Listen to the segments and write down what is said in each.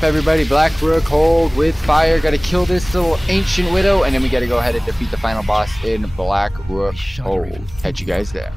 up, everybody? Blackrook, hold with fire. Gotta kill this little ancient widow, and then we gotta go ahead and defeat the final boss in Black Rook hold. Catch you guys there.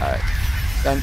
Alright. Done.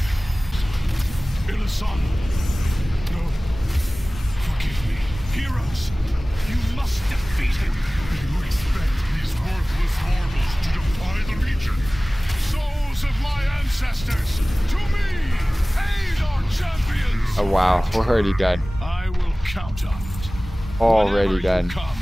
Oh wow, we're already done. I will count on it. Already done. Come,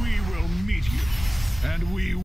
we will meet you, and we